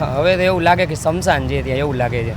હવે તો એવું લાગે કે શમશાન છે ત્યાં એવું લાગે છે.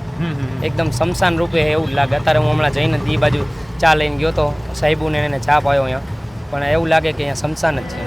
એકદમ શમશાન રૂપે એવું લાગે. અત્યારે હું હમણાં જઈને એ બાજુ ચા લઈને ગયો તો સાહેબુને એને ચા પાયો અહીંયા. પણ એવું લાગે કે અહીંયા શમશાન જ છે.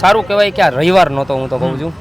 સારું કહેવાય કે આ રવિવાર નહોતો હું તો કહું છું.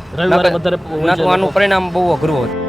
આનું પરિણામ બહુ અઘરું હતું.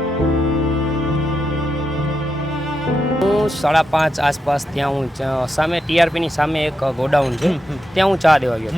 હું સાડા પાંચ આસપાસ ત્યાં હું સામે સામે ટીઆરપીની સામે એક ગોડાઉન છે. ત્યાં હું ચા દેવા ગયો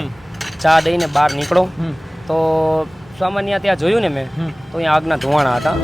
ચા દઈને બહાર નીકળો. તો સામાન્ય ત્યાં જોયું ને મેં તો અહીંયા આગના ધુવાણા હતા.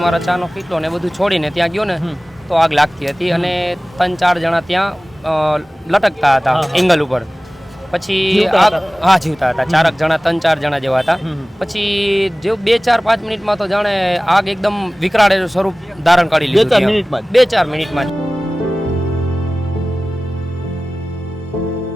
મારા ચાનો કેટલો ને બધું છોડીને ત્યાં ગયો ને તો આગ લાગતી હતી અને ત્રણ ચાર જણા ત્યાં લટકતા હતા. એંગલ ઉપર. પછી આગ હા જીવતા હતા. ચારક જણા ત્રણ ચાર જણા જેવા હતા. પછી જે બે ચાર પાંચ મિનિટમાં તો જાણે આગ એકદમ વિકરાળ સ્વરૂપ ધારણ કરી લીધું? બે ચાર મિનિટમાં જ.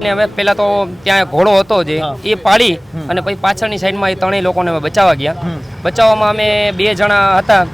અને અમે પેલા તો ત્યાં ઘોડો હતો જે એ પાડી અને પછી પાછળની સાઈડમાં એ ત્રણેય લોકોને અમે બચાવવા ગયા. બચાવવામાં અમે બે જણા હતા.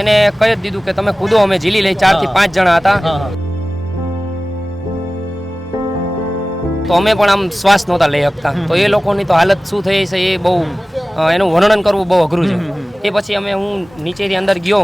એને કહી જ દીધું કે તમે કૂદો અમે ઝીલી લઈ ચારથી પાંચ જણા હતા. તો અમે પણ આમ શ્વાસ નહોતા લઈ શકતા. તો એ લોકોની તો હાલત શું થઈ છે એ બહુ એનું વર્ણન કરવું બહુ અઘરું છે. એ પછી અમે હું નીચેથી અંદર ગયો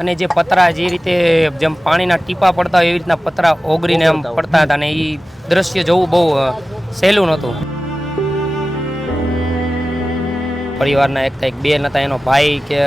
અને જે પતરા જે રીતે જેમ પાણીના ટીપા પડતા હોય એવી રીતના પતરા ઓગરીને આમ પડતા હતા અને એ દ્રશ્ય જોવું બહુ સહેલું નહોતું. પરિવારના એક એક બે નતા એનો ભાઈ કે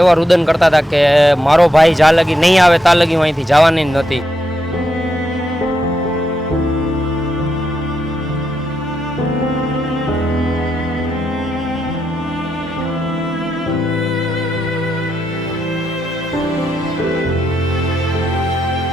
એવા રુદન કરતા હતા કે મારો ભાઈ જા લગી નહીં આવે ત્યાં લગી હું અહીંથી જવાની જ નહોતી.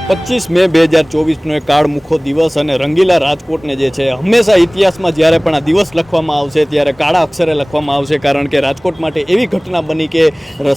પચીસ મે બે હજાર ચોવીસનો કાળ કાળમુખો દિવસ અને રંગીલા રાજકોટને જે છે, હંમેશા ઇતિહાસમાં જ્યારે પણ આ દિવસ લખવામાં આવશે, ત્યારે કાળા અક્ષરે લખવામાં આવશે, કારણ કે રાજકોટ માટે એવી ઘટના બની કે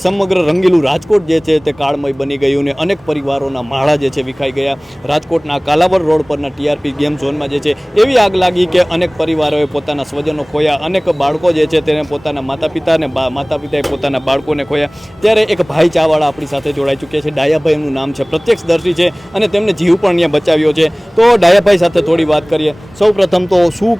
સમગ્ર રંગીલું રાજકોટ જે છે, તે કાળમય બની ગયું અને અનેક પરિવારોના માળા જે છે, વિખાઈ ગયા. રાજકોટના કાલાવર રોડ પરના ટીઆરપી ગેમ ઝોનમાં જે છે, એવી આગ લાગી કે અનેક પરિવારોએ પોતાના સ્વજનો ખોયા, અનેક બાળકો જે છે, તેને પોતાના માતા પિતા માતા પિતાએ પોતાના બાળકોને ખોયા. ત્યારે એક ભાઈ ચાવાળા આપણી સાથે જોડાઈ ચૂક્યા છે. ડાયાભાઈ એમનું નામ છે. પ્રત્યક્ષદર્શી છે. અને તેમને જીવ પણ અહીંયા બચાવ્યો છે. તો ડાયાભાઈ સાથે થોડી વાત કરીએ. સૌ પ્રથમ તો શું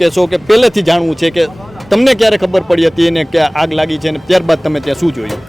કહેશો કે પહેલેથી જાણવું છે કે તમને ક્યારે ખબર પડી હતી અને કે આગ લાગી છે અને ત્યારબાદ તમે ત્યાં શું જોયું?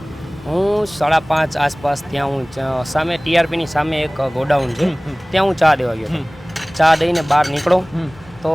હું સાડા પાંચ આસપાસ ત્યાં હું સામે ટીઆરપીની સામે એક ગોડાઉન છે. ત્યાં હું ચા દેવા ગયો ચા દઈને બહાર નીકળો. તો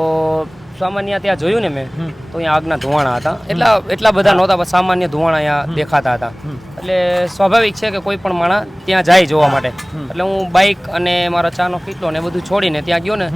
સામાન્ય ત્યાં જોયું ને મેં તો અહીંયા આગના ધુવાણા હતા. એટલા એટલા બધા નહોતા પણ સામાન્ય ધુવાણા અહીંયા દેખાતા હતા. એટલે સ્વાભાવિક છે કે કોઈ પણ માણસ ત્યાં જાય જોવા માટે. એટલે હું બાઇક અને મારો ચાનો કીટલો ને બધું છોડીને ત્યાં ગયો ને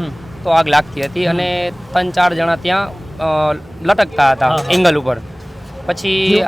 તો આગ લાગતી હતી અને ત્રણ ચાર જણા ત્યાં લટકતા હતા. એંગલ ઉપર. પછી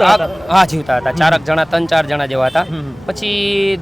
હા જીવતા હતા. ચારક જણા ત્રણ ચાર જણા જેવા હતા. પછી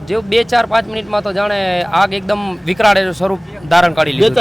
જે બે ચાર પાંચ મિનિટમાં તો જાણે આગ એકદમ વિકરાળ સ્વરૂપ ધારણ કરી લીધું?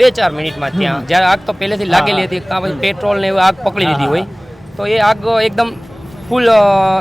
બે ચાર મિનિટમાં ત્યાં. જ્યારે આગ તો પહેલેથી લાગેલી હતી કાં પછી પેટ્રોલ ને એવી આગ પકડી લીધી હોય તો એ આગ એકદમ ફૂલ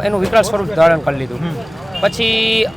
એનું વિકરાળ સ્વરૂપ ધારણ કરી લીધું. પછી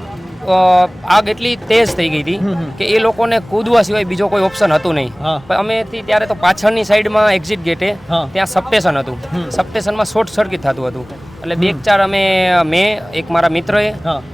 આગ એટલી તેજ થઈ ગઈ હતી. કે એ લોકોને કૂદવા સિવાય બીજો કોઈ ઓપ્શન હતું નહીં. પણ અમે ત્યારે તો પાછળની સાઈડમાં એક્ઝિટ ગેટે. ત્યાં સબસ્ટેશન હતું. સબટેશનમાં શોર્ટ સર્કિટ થતું હતું. એટલે બે ચાર અમે મેં એક મારા મિત્રએ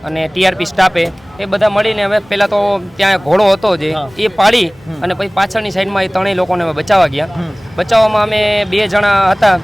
અને ટીઆરપી સ્ટાફે એ બધા મળીને અમે પહેલાં તો ત્યાં ઘોડો હતો જે એ પાડી અને પછી પાછળની સાઈડમાં એ ત્રણેય લોકોને અમે બચાવવા ગયા. બચાવવામાં અમે બે જણા હતા.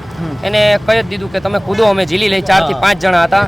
એને કહી જ દીધું કે તમે કૂદો અમે ઝીલી લઈ ચારથી પાંચ જણા હતા.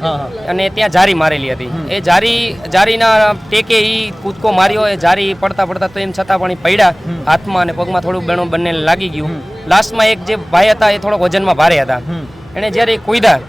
અને ત્યાં જારી મારેલી હતી. એ જારી જારીના ટેકે એ કૂદકો માર્યો એ જારી પડતા પડતા તો એમ છતાં પણ એ પડ્યા. હાથમાં અને પગમાં થોડું ઘણું બંને લાગી ગયું. લાસ્ટમાં એક જે ભાઈ હતા એ થોડોક વજનમાં ભારે હતા. એને જ્યારે કૂદ્યા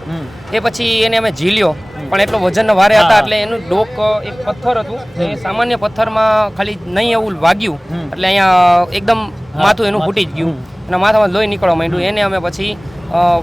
એ પછી એને અમે ઝીલ્યો. પણ એટલો વજન ભારે હતા એટલે એનું ડોક એક પથ્થર હતું. એ સામાન્ય પથ્થરમાં ખાલી નહીં એવું વાગ્યું. એટલે અહીંયા એકદમ માથું એનું ફૂટી જ ગયું. અને માથામાં લોહી નીકળવા માંડ્યું. એને અમે પછી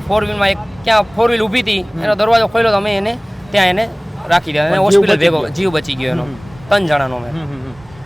ફોર વ્હીલમાં એક ક્યાં ફોર વ્હીલ ઊભી હતી. એનો દરવાજો ખોલ્યો તો અમે એને ત્યાં એને રાખી દીધા. અને હોસ્પિટલ ભેગો. જીવ બચી ગયો એનો. ત્રણ જણાનો અમે.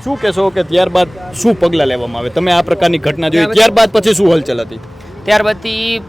શું કહેશો કે ત્યારબાદ શું પગલાં લેવામાં આવે? તમે આ પ્રકારની ઘટના જોઈ ત્યારબાદ પછી શું હલચલ હતી? ત્યારબાદથી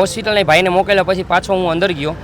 હોસ્પિટલના ભાઈને મોકલ્યા પછી પાછો હું અંદર ગયો.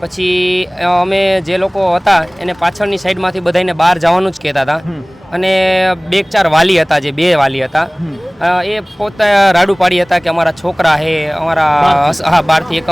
પછી અમે જે લોકો હતા એને પાછળની સાઈડમાંથી બધાને બહાર જવાનું જ કહેતા હતા. અને બે ચાર વાલી હતા જે બે વાલી હતા. એ પોતે રાડુ પાડી હતા કે અમારા છોકરા હે અમારા હા બહારથી એક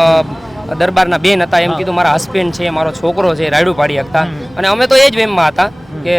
દરબારના બેન હતા. એમ કીધું મારા હસબન્ડ છે મારો છોકરો છે રાયડું પાડી શકતા અને અમે તો એ જ વેમમાં હતા કે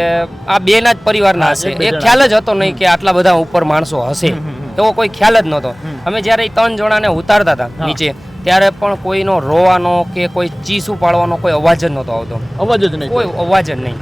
આ બેના જ પરિવારના હશે. એ ખ્યાલ જ હતો નહીં કે આટલા બધા ઉપર માણસો હશે. એવો કોઈ ખ્યાલ જ નહોતો. અમે જ્યારે એ ત્રણ જણાને ઉતારતા હતા નીચે ત્યારે પણ કોઈનો રોવાનો કે કોઈ ચીસું પાડવાનો કોઈ અવાજ જ નહોતો આવતો. અવાજ જ નહીં કોઈ અવાજ જ નહીં.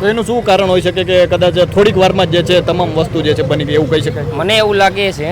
તો એનું શું કારણ હોઈ શકે કે કદાચ થોડીક વારમાં જે છે તમામ વસ્તુ જે છે બની ગઈ એવું કહી શકાય? મને એવું લાગે છે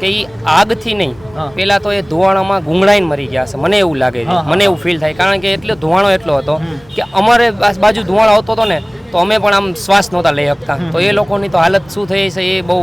કે એ આગથી નહીં. પેલા તો એ ધોવાણામાં ગુંગળાઈને મરી ગયા છે મને એવું લાગે છે. મને એવું ફીલ થાય. કારણ કે એટલો ધોવાણો એટલો હતો કે અમારે બાજુ ધોવાણો આવતો હતો ને તો અમે પણ આમ શ્વાસ નહોતા લઈ શકતા. તો એ લોકોની તો હાલત શું થઈ છે એ બહુ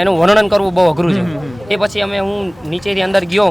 એનું વર્ણન કરવું બહુ અઘરું છે. એ પછી અમે હું નીચેથી અંદર ગયો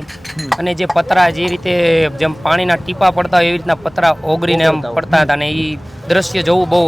અને જે પતરા જે રીતે જેમ પાણીના ટીપા પડતા હોય એવી રીતના પતરા ઓગળીને આમ પડતા હતા અને એ દ્રશ્ય જોવું બહુ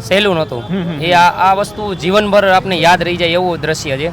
સહેલું નહોતું. એ આ આ વસ્તુ જીવનભર આપણે યાદ રહી જાય એવું દ્રશ્ય છે.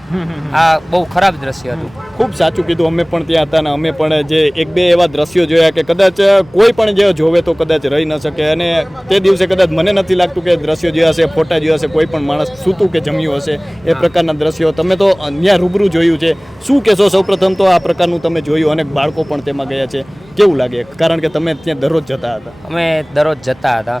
આ બહુ ખરાબ દ્રશ્ય હતું. ખૂબ સાચું કીધું અમે પણ ત્યાં હતા ને અમે પણ જે એક બે એવા દ્રશ્યો જોયા કે કદાચ કોઈ પણ જે જોવે તો કદાચ રહી ન શકે અને તે દિવસે કદાચ મને નથી લાગતું કે દ્રશ્યો જે હશે ફોટા જે હશે કોઈ પણ માણસ સૂતું કે જમ્યું હશે એ પ્રકારના દ્રશ્યો. તમે તો ત્યાં રૂબરૂ જોયું છે. શું કહેશો? સૌપ્રથમ તો આ પ્રકારનું તમે જોયું અને બાળકો પણ તેમાં ગયા છે. કેવું લાગે? કારણ કે તમે ત્યાં દરરોજ જતા હતા. અમે દરરોજ જતા હતા.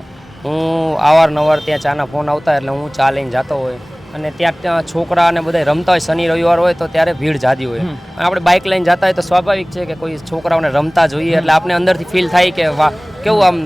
હું અવારનવાર ત્યાં ચાના ફોન આવતા એટલે હું ચા લઈને જતો હોય. અને ત્યાં ત્યાં છોકરા અને બધા રમતા હોય શનિ રવિવાર હોય તો ત્યારે ભીડ જાદી હોય. અને આપણે બાઇક લઈને જતા હોય તો સ્વાભાવિક છે કે કોઈ છોકરાઓને રમતા જોઈએ એટલે આપણે અંદરથી ફીલ થાય કે વાહ કેવું આમ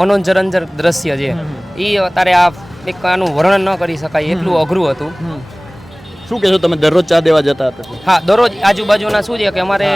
મનોરંજન દ્રશ્ય છે. એ અત્યારે આ એક આનું વર્ણન ન કરી શકાય એટલું અઘરું હતું. શું કહેશો તમે દરરોજ ચા દેવા જતા હતા? હા દરરોજ આજુબાજુના શું છે કે અમારે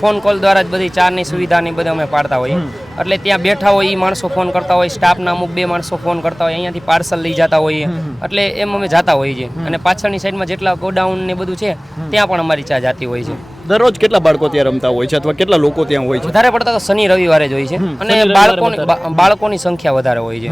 ફોન કોલ દ્વારા જ બધી ચારની સુવિધાની બધી અમે પાડતા હોઈએ. એટલે ત્યાં બેઠા હોય એ માણસો ફોન કરતા હોય સ્ટાફના અમુક બે માણસો ફોન કરતા હોય અહીંયાથી પાર્સલ લઈ જતા હોઈએ. એટલે એમ અમે જતા હોઈએ છીએ. અને પાછળની સાઈડમાં જેટલા ગોડાઉન ને બધું છે ત્યાં પણ અમારી ચા જતી હોય છે. દરરોજ કેટલા બાળકો ત્યાં રમતા હોય છે અથવા કેટલા લોકો ત્યાં હોય છે? વધારે પડતા તો શનિ રવિવારે જ હોય છે. અને બાળકોની બાળકોની સંખ્યા વધારે હોય છે.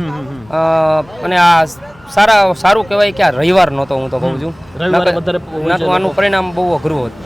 અને આ સારા સારું કહેવાય કે આ રવિવાર નહોતો હું તો કહું છું. આનું પરિણામ બહુ અઘરું હતું.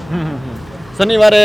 શનિવારે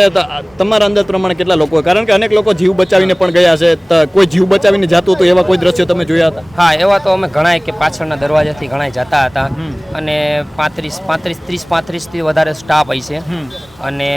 તમારા અંદાજ પ્રમાણે કેટલા લોકો કારણ કે અનેક લોકો જીવ બચાવીને પણ ગયા છે. કોઈ જીવ બચાવીને જતું હતું એવા કોઈ દ્રશ્યો તમે જોયા હતા? હા એવા તો અમે ઘણાય કે પાછળના દરવાજાથી ઘણાય જતા હતા. અને પાંત્રીસ પાંત્રીસ ત્રીસ પાંત્રીસથી વધારે સ્ટાફ હોય છે. અને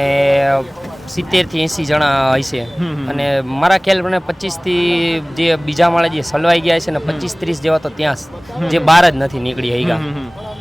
સિત્તેરથી એંસી જણા છે. અને મારા ખ્યાલ પ્રમાણે પચીસથી જે બીજા માળે જે સલવાઈ ગયા છે ને પચીસ ત્રીસ જેવા તો ત્યાં જે બહાર જ નથી નીકળી હઈગા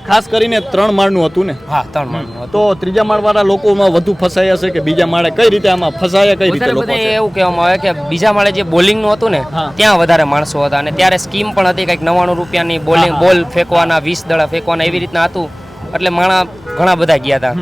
ખાસ કરીને ત્રણ માળનું હતું ને? હા ત્રણ માળનું તો ત્રીજા માળવાળા લોકોમાં વધુ ફસાયા છે કે બીજા માળે કઈ રીતે આમાં ફસાયા કઈ રીતે લોકો એવું કહેવામાં આવે કે બીજા માળે જે બોલિંગનું હતું ને ત્યાં વધારે માણસો હતા. અને ત્યારે સ્કીમ પણ હતી કંઈક નવ્વાણું રૂપિયાની બોલિંગ બોલ ફેંકવાના વીસ દડા ફેંકવાના એવી રીતના હતું. એટલે માણા ઘણા બધા ગયા હતા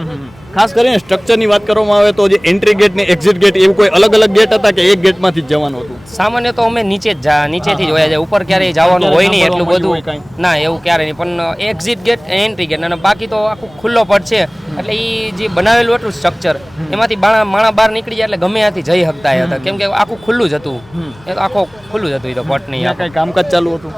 ખાસ કરીને સ્ટ્રક્ચરની વાત કરવામાં આવે તો જે એન્ટ્રી ગેટ ને એક્ઝિટ ગેટ એવું કોઈ અલગ અલગ ગેટ હતા કે એક ગેટમાંથી જ જવાનું હતું? સામાન્ય તો અમે નીચે જ જા નીચેથી જ હોય છે. ઉપર ક્યારેય જવાનું હોય નહીં એટલું બધું. ના એવું ક્યારે નહીં. પણ એક્ઝિટ ગેટ એન્ટ્રી ગેટ અને બાકી તો આખું ખુલ્લો પડ છે. એટલે એ જે બનાવેલું હતું સ્ટ્રક્ચર એમાંથી બાણા માણા બહાર નીકળી જાય એટલે ગમે ત્યાંથી જઈ શકતા હતા. કેમ કે આખું ખુલ્લું જ હતું. એ તો આખો ખુલ્લું જ હતું એ તો પટ નહીં કામકાજ ચાલુ હતું?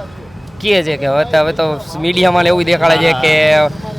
કહે છે કે હવે હવે તો મીડિયામાં એવું દેખાડે છે કે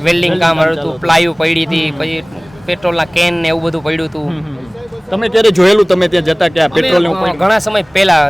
વેલ્ડિંગ કામ હતું પ્લાયુ પડી હતી પછી પેટ્રોલના કેન ને એવું બધું પડ્યું હતું. તમે ત્યારે જોયેલું તમે ત્યાં જતા કે પેટ્રોલ ઘણા સમય પહેલા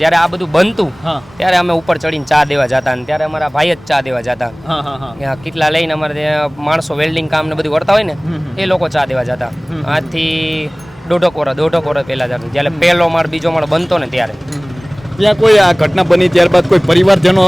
જ્યારે આ બધું બનતું ત્યારે અમે ઉપર ચડીને ચા દેવા જતા ત્યારે અમારા ભાઈ જ ચા દેવા જતા. કેટલા લઈને અમારે ત્યાં માણસો વેલ્ડિંગ કામ ને બધું કરતા હોય ને એ લોકો ચા દેવા જતા. આજથી દોઢો વર્ષ દોઢો વર્ષ પહેલા જતા જ્યારે પહેલો માળ બીજો માળ બનતો ને ત્યારે. ત્યાં કોઈ આ ઘટના બની ત્યારબાદ કોઈ પરિવારજનો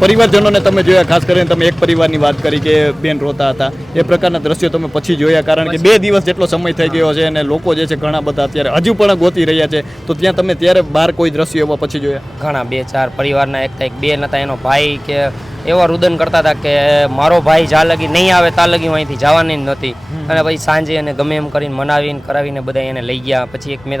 પરિવારજનોને તમે જોયા ખાસ કરીને તમે એક પરિવારની વાત કરી કે બેન રોતા હતા એ પ્રકારના દ્રશ્યો તમે પછી જોયા કારણ કે બે દિવસ જેટલો સમય થઈ ગયો છે અને લોકો જે છે ઘણા બધા અત્યારે હજુ પણ ગોતી રહ્યા છે તો ત્યાં તમે ત્યારે બહાર કોઈ દ્રશ્યો એવા પછી જોયા? ઘણા બે ચાર પરિવારના એક એક બે નતા એનો ભાઈ કે એવા રુદન કરતા હતા કે મારો ભાઈ જા લગી નહીં આવે તા લગી હું અહીંથી જવાની જ નથી. અને પછી સાંજે એને ગમે એમ કરીને મનાવીને કરાવીને બધા એને લઈ ગયા. પછી એક મેં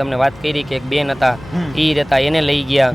તમને વાત કરી કે એક બેન હતા એ રહેતા એને લઈ ગયા.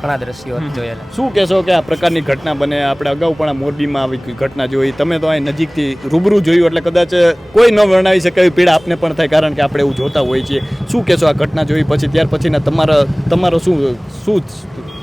ઘણા દ્રશ્યો જોયેલા. શું કહેશો કે આ પ્રકારની ઘટના બને? આપણે અગાઉ પણ આ મોરબીમાં આવી ઘટના જોઈ. તમે તો અહીં નજીકથી રૂબરૂ જોયું એટલે કદાચ કોઈ ન વર્ણવી શકે એવી પીડા આપને પણ થાય કારણ કે આપણે એવું જોતા હોઈએ છીએ. શું કહેશો આ ઘટના જોઈ? પછી ત્યાર પછીના તમારા તમારો શું શું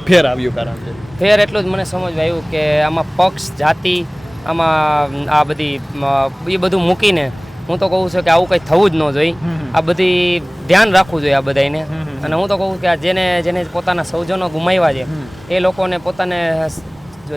ફેર આવ્યું કારણ કે? ફેર એટલું જ મને સમજવા આવ્યું કે આમાં પક્ષ જાતિ આમાં આ બધી એ બધું મૂકીને હું તો કહું છું કે આવું કંઈ થવું જ ન જોઈએ. આ બધી ધ્યાન રાખવું જોઈએ આ બધાને અને હું તો કહું કે આ જેને જેને પોતાના સૌજનો ગુમાવ્યા છે એ લોકોને પોતાને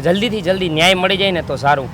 જલ્દીથી જલ્દી ન્યાય મળી જાય ને તો સારું.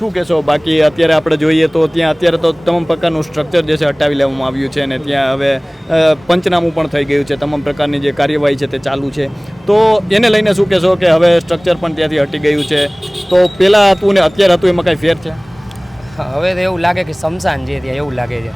શું કહેશો? બાકી અત્યારે આપણે જોઈએ તો ત્યાં અત્યારે તો તમામ પ્રકારનું સ્ટ્રક્ચર જે છે હટાવી લેવામાં આવ્યું છે અને ત્યાં હવે પંચનામું પણ થઈ ગયું છે. તમામ પ્રકારની જે કાર્યવાહી છે તે ચાલુ છે. તો એને લઈને શું કહેશો કે હવે સ્ટ્રક્ચર પણ ત્યાંથી હટી ગયું છે. તો પહેલાં હતું ને અત્યારે હતું એમાં કાંઈ ફેર છે? હવે તો એવું લાગે કે શમશાન છે ત્યાં એવું લાગે છે.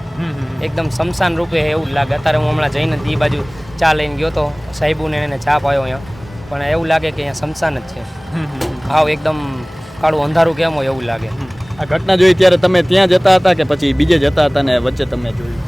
એકદમ શમશાન રૂપે એવું લાગે. અત્યારે હું હમણાં જઈને એ બાજુ ચા લઈને ગયો તો સાહેબુને એને ચા પાયો અહીંયા. પણ એવું લાગે કે અહીંયા શમશાન જ છે. હાવ એકદમ કાળું અંધારું કેમ હોય એવું લાગે. આ ઘટના જોઈ ત્યારે તમે ત્યાં જતા હતા કે પછી બીજે જતા હતા ને વચ્ચે તમે જોયું?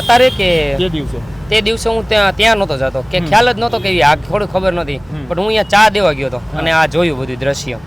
અત્યારે કે તે દિવસે? તે દિવસે હું ત્યાં ત્યાં નહોતો જતો. કે ખ્યાલ જ નહોતો કે આ થોડું ખબર નથી પણ હું અહીંયા ચા દેવા ગયો હતો અને આ જોયું બધું દ્રશ્ય.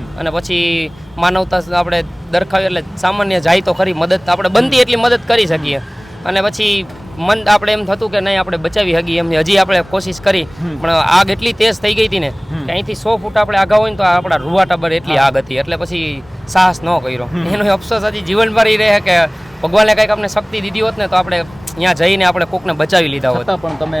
અને પછી માનવતા આપણે દરખાવી એટલે સામાન્ય જાય તો ખરી મદદ આપણે બનતી એટલી મદદ કરી શકીએ. અને પછી મન આપણે એમ થતું કે નહીં આપણે બચાવી હગી એમ હજી આપણે કોશિશ કરી પણ આગ એટલી તેજ થઈ ગઈ હતી ને કે અહીંથી સો ફૂટ આપણે આગા હોય ને તો આપણા રૂવા ટબર એટલી આગ હતી એટલે પછી સાહસ ન કર્યો. એનો અફસોસ હજી જીવનભર એ રહે કે ભગવાને કંઈક આપણે શક્તિ દીધી હોત ને તો આપણે ત્યાં જઈને આપણે કોકને બચાવી લીધા હોત. પણ તમે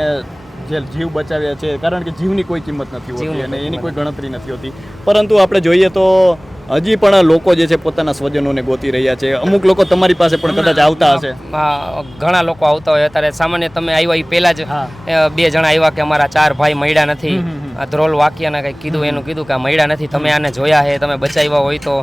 જે જીવ બચાવ્યા છે કારણ કે જીવની કોઈ કિંમત નથી હોતી અને એની કોઈ ગણતરી નથી હોતી. પરંતુ આપણે જોઈએ તો હજી પણ લોકો જે છે પોતાના સ્વજનોને ગોતી રહ્યા છે. અમુક લોકો તમારી પાસે પણ કદાચ આવતા હશે. ઘણા લોકો આવતા હોય. અત્યારે સામાન્ય તમે આવ્યા એ પહેલા જ બે જણા આવ્યા કે અમારા ચાર ભાઈ મળ્યા નથી. આ ધ્રોલ વાક્યના કંઈક કીધું એનું કીધું કે મળ્યા નથી. તમે આને જોયા છે તમે બચાવ્યા હોય તો.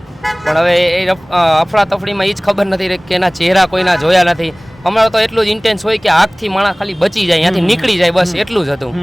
પણ હવે એ અફડાતફડીમાં એ જ ખબર નથી કે એના ચહેરા કોઈના જોયા નથી. હમણાં તો એટલું જ ઇન્ટેન્સ હોય કે આગથી માણસ ખાલી બચી જાય ત્યાંથી નીકળી જાય બસ એટલું જ હતું.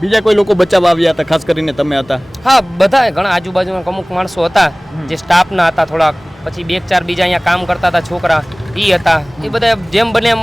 બીજા કોઈ લોકો બચાવવા આવ્યા હતા ખાસ કરીને તમે હતા? હા બધા ઘણા આજુબાજુના અમુક માણસો હતા જે સ્ટાફના હતા થોડાક. પછી બે ચાર બીજા અહીંયા કામ કરતા હતા છોકરા એ હતા. એ બધા જેમ બને એમ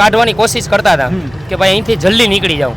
કાઢવાની કોશિશ કરતા હતા કે ભાઈ અહીંથી જલ્દી નીકળી જાવ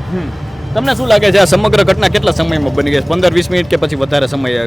તમને શું લાગે છે આ સમગ્ર ઘટના કેટલા સમયમાં બની ગઈ? પંદર વીસ મિનિટ કે પછી વધારે સમય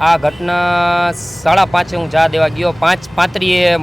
આ ઘટના સાડા પાંચે હું ચા દેવા ગયો પાંચ પાંત્રીએ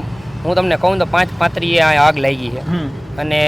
હું તમને કહું તો પાંચ પાંત્રીએ આગ લાગી છે. અને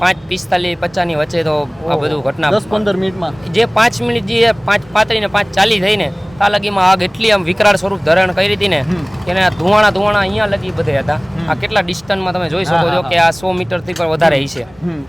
પાંચ પિસ્તાલીસ પચાસની વચ્ચે તો આ બધું ઘટના દસ પંદર મિનિટમાં. જે પાંચ મિનિટ જે પાંચ પાંત્રીસ ને પાંચ ચાલી થઈ ને ત્યાં લગીમાં આગ એટલી આમ વિકરાળ સ્વરૂપ ધારણ કરી હતી ને. કે ધુવાણા ધુવાણા અહીંયા લગી બધે હતા. આ કેટલા ડિસ્ટન્સમાં તમે જોઈ શકો છો કે આ સો મીટરથી પણ વધારે હશે.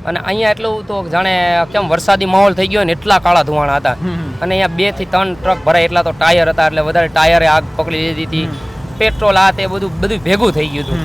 અને અહીંયા એટલું તો જાણે કેમ વરસાદી માહોલ થઈ ગયો ને એટલા કાળા ધુવાણા હતા. અને અહીંયા બેથી ત્રણ ટ્રક ભરાય એટલા તો ટાયર હતા એટલે વધારે ટાયરે આગ પકડી લીધી હતી. પેટ્રોલ આ તે બધું બધું ભેગું થઈ ગયું હતું.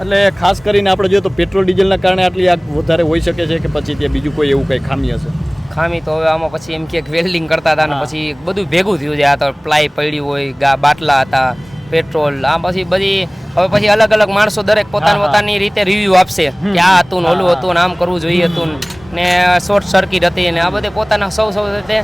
એટલે ખાસ કરીને આપણે જોઈએ તો પેટ્રોલ ડીઝલના કારણે આટલી આગ વધારે હોઈ શકે છે કે પછી ત્યાં બીજું કોઈ એવું કંઈ ખામી હશે? ખામી તો હવે આમાં પછી એમ કે વેલ્ડિંગ કરતા હતા ને પછી બધું ભેગું થયું છે. આ તો પ્લાય પડ્યું હોય ગા બાટલા હતા પેટ્રોલ આ પછી બધી હવે પછી અલગ અલગ માણસો દરેક પોતાની. પોતાની રીતે રિવ્યુ આપશે. કે આ હતું ને ઓલું હતું ને આમ કરવું જોઈએ હતું ને શોર્ટ સર્કિટ હતી ને આ બધે પોતાના સૌ સૌ રીતે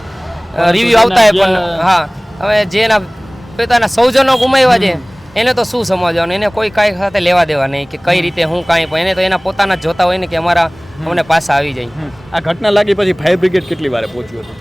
રિવ્યુ આવતા હોય પણ હા હવે જેના પોતાના સૌજનો ગુમાવ્યા છે. એને તો શું સમજવાનું? એને કોઈ કાંઈ સાથે લેવા દેવા નહીં કે કઈ રીતે હું કાંઈ પણ. એને તો એના પોતાના જોતા હોય ને કે અમારા અમને પાછા આવી જાય. આ ઘટના લાગી પછી ફાયર બ્રિગેડ કેટલી વારે પહોંચ્યું હતું?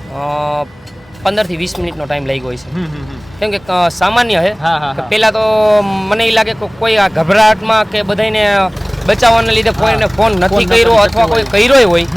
પંદરથી વીસ મિનિટનો ટાઈમ લાગ્યો હોય છે. કેમ કે સામાન્ય છે. પેલા તો મને એ લાગે કે કોઈ આ ગભરાટમાં કે બધાને બચાવવાને લીધે કોઈને ફોન નથી કર્યો અથવા કોઈ. કર્યો હોય.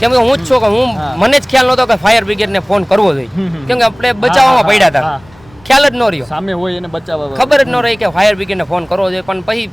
કેમ કે હું જ છું કે હું મને જ ખ્યાલ નહોતો કે ફાયર બ્રિગેડને ફોન કરવો જોઈએ. કેમ કે આપણે બચાવવામાં પડ્યા હતા. ખ્યાલ જ ન રહ્યો. સામે હોય એને બચાવવા ખબર જ ન રહી કે ફાયર બ્રિગેડને ફોન કરવો જોઈએ. પણ પછી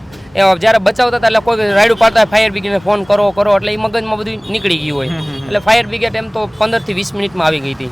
જ્યારે બચાવતા હતા એટલે કોઈ રાયડું પાડતા ફાયર બ્રિગેડને ફોન કરો કરો એટલે એ મગજમાં બધું નીકળી ગયું હોય. એટલે ફાયર બ્રિગેડ એમ તો પંદરથી વીસ મિનિટમાં આવી ગઈ હતી.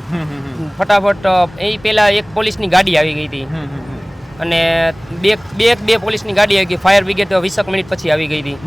ફટાફટ એ પહેલાં એક પોલીસની ગાડી આવી ગઈ હતી. અને બે બે બે પોલીસની ગાડી આવી ગઈ. ફાયર બ્રિગેડ વીસક મિનિટ પછી આવી ગઈ હતી.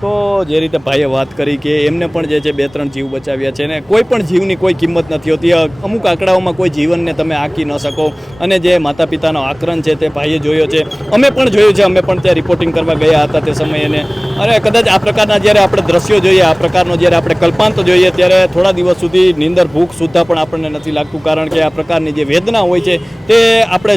તો જે રીતે ભાઈએ વાત કરી કે એમને પણ જે છે બે ત્રણ જીવ બચાવ્યા છે ને, કોઈ પણ જીવની કોઈ કિંમત નથી હોતી. અમુક આંકડાઓમાં કોઈ જીવનને તમે આંકી ન શકો. અને જે માતા પિતાનો આક્રમ છે તે ભાઈએ જોયો છે. અમે પણ જોયું છે, અમે પણ ત્યાં રિપોર્ટિંગ કરવા ગયા હતા તે સમયે અને કદાચ આ પ્રકારના જ્યારે આપણે દ્રશ્યો જોઈએ, આ પ્રકારનો જ્યારે આપણે કલ્પાંત જોઈએ, ત્યારે થોડા દિવસ સુધી નીંદર, ભૂખ, સુદ્ધા પણ આપણને નથી લાગતું. કારણ કે આ પ્રકારની જે વેદના હોય છે તે આપણે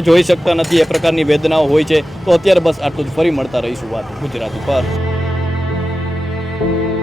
જોઈ શકતા નથી. એ પ્રકારની વેદનાઓ હોય છે. તો અત્યારે બસ આટલું જ. ફરી મળતા રહીશું વાત ગુજરાતી પર. Thank you.